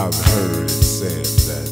I've heard it said that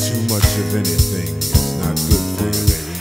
too much of anything is not good for you, baby.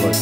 But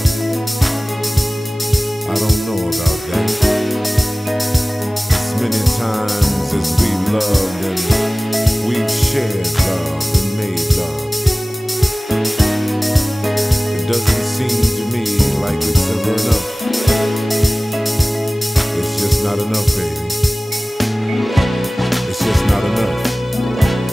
I don't know about that. As many times as we've loved and we've shared love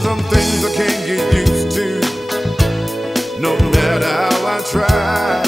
Some things I can't get used to, no matter how I try.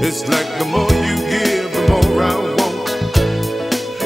It's like the more you give, the more I want.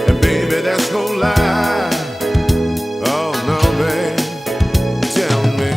And baby, that's no lie. Oh no, babe. Tell me,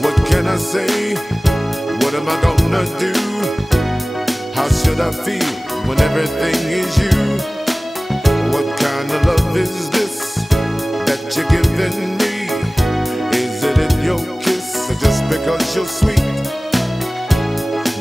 what can I say? What am I gonna do? How should I feel when everything is you? What kind of love is this you're me? Is it in your kiss or just because you're sweet?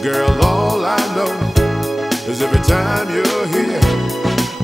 Girl, all I know is every time you're here,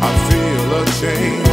I feel a change.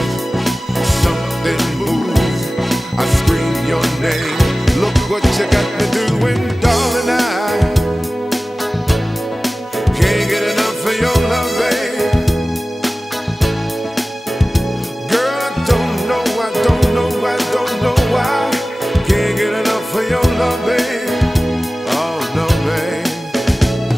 Something moves, I scream your name. Look what you got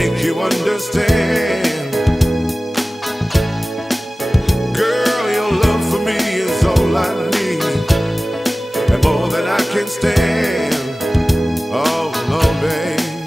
make you understand. Girl, your love for me is all I need, and more than I can stand. Oh, no, babe.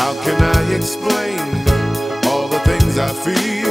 How can I explain all the things I feel?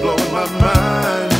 blowing my mind.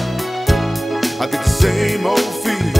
I get the same old feeling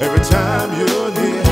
every time you're near.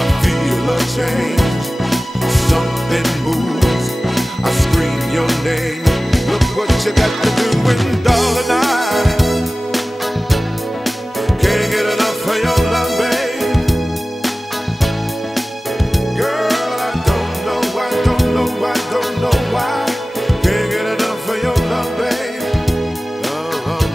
I feel a change, something moves. I scream your name. Look what you got to do, darling. I